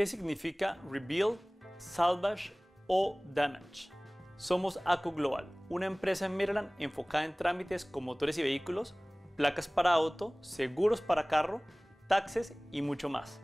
¿Qué significa Rebuild, Salvage o Damage? Somos ACU Global, una empresa en Maryland enfocada en trámites con motores y vehículos, placas para auto, seguros para carro, taxes y mucho más.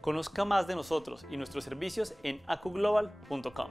Conozca más de nosotros y nuestros servicios en acuglobal.com.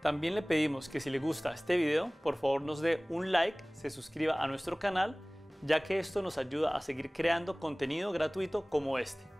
También le pedimos que si le gusta este video, por favor nos dé un like, se suscriba a nuestro canal, ya que esto nos ayuda a seguir creando contenido gratuito como este.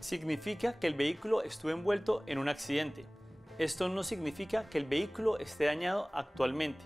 Significa que el vehículo estuvo envuelto en un accidente. Esto no significa que el vehículo esté dañado actualmente,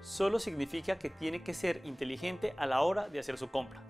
solo significa que tiene que ser inteligente a la hora de hacer su compra.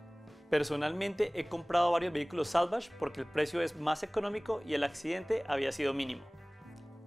Personalmente he comprado varios vehículos salvage porque el precio es más económico y el accidente había sido mínimo.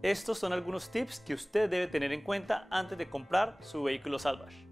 Estos son algunos tips que usted debe tener en cuenta antes de comprar su vehículo salvage.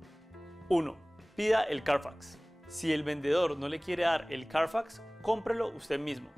1. Pida el Carfax. Si el vendedor no le quiere dar el Carfax, cómprelo usted mismo.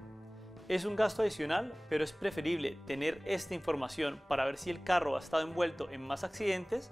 Es un gasto adicional, pero es preferible tener esta información para ver si el carro ha estado envuelto en más accidentes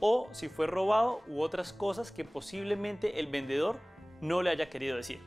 o si fue robado u otras cosas que posiblemente el vendedor no le haya querido decir.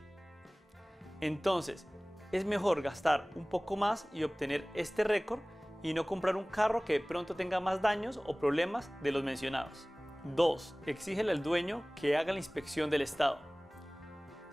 Entonces, es mejor gastar un poco más y obtener este récord y no comprar un carro que de pronto tenga más daños o problemas de los mencionados. 2. Exígele al dueño que haga la inspección del estado.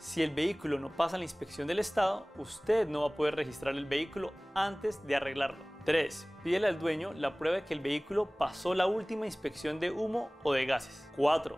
Si el vehículo no pasa la inspección del estado, usted no va a poder registrar el vehículo antes de arreglarlo. 3. Pídele al dueño la prueba de que el vehículo pasó la última inspección de humo o de gases. 4.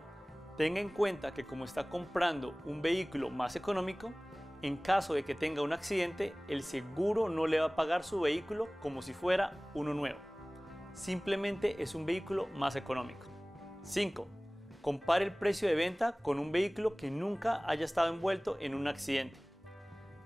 Tenga en cuenta que como está comprando un vehículo más económico, en caso de que tenga un accidente, el seguro no le va a pagar su vehículo como si fuera uno nuevo. Simplemente es un vehículo más económico. 5. Compare el precio de venta con un vehículo que nunca haya estado envuelto en un accidente.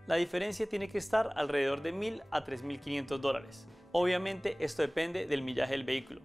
La diferencia tiene que estar alrededor de 1.000 a 3.500 dólares. Obviamente esto depende del millaje del vehículo.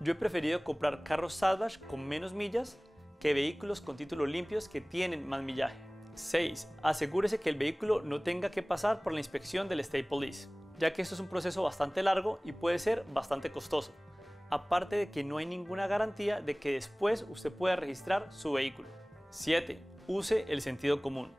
Yo he preferido comprar carros salvage con menos millas que vehículos con títulos limpios que tienen más millaje. 6. Asegúrese que el vehículo no tenga que pasar por la inspección del State Police, ya que esto es un proceso bastante largo y puede ser bastante costoso, aparte de que no hay ninguna garantía de que después usted pueda registrar su vehículo. 7. Use el sentido común.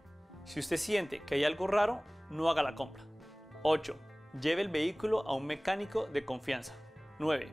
Si usted siente que hay algo raro, no haga la compra. 8. Lleve el vehículo a un mecánico de confianza. 9.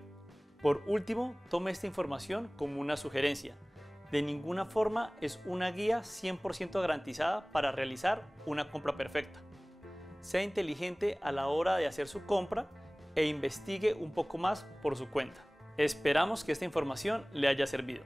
Por último, tome esta información como una sugerencia de ninguna forma es una guía 100% garantizada para realizar una compra perfecta. Sea inteligente a la hora de hacer su compra e investigue un poco más por su cuenta. Esperamos que esta información le haya servido.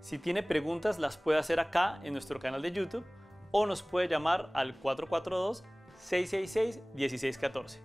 Si tiene preguntas las puede hacer acá en nuestro canal de YouTube o nos puede llamar al 442-666-1614.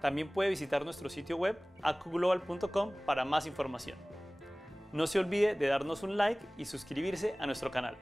También puede visitar nuestro sitio web acuglobal.com para más información. No se olvide de darnos un like y suscribirse a nuestro canal.